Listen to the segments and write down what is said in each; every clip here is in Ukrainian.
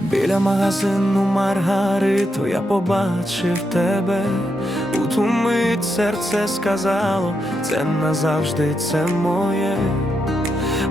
Біля магазину Маргариту я побачив тебе. У ту мить серце сказало, це назавжди це моє.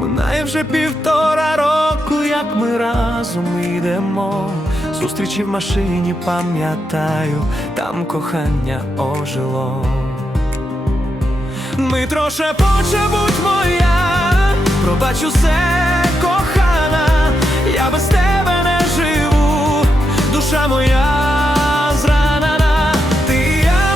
Минає вже півтора року, як ми разом йдемо. Зустрічі в машині пам'ятаю, там кохання ожило. Дмитро шепоче, будь моя, пробач усе,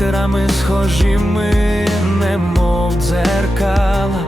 Характерами схожі ми, немов дзеркала,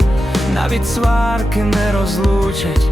навіть сварки не розлучать,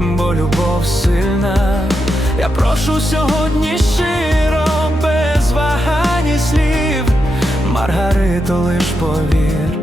бо любов сильна. Я прошу сьогодні щиро, без вагань і слів, Маргарито, лиш повір,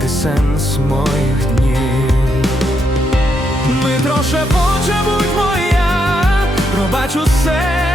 ти сенс моїх днів. Дмитро шепоче, будь моя, пробач усе,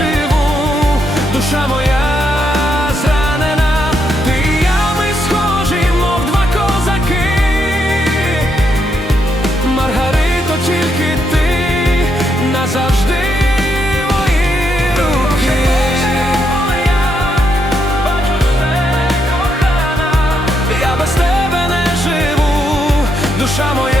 slušamo je.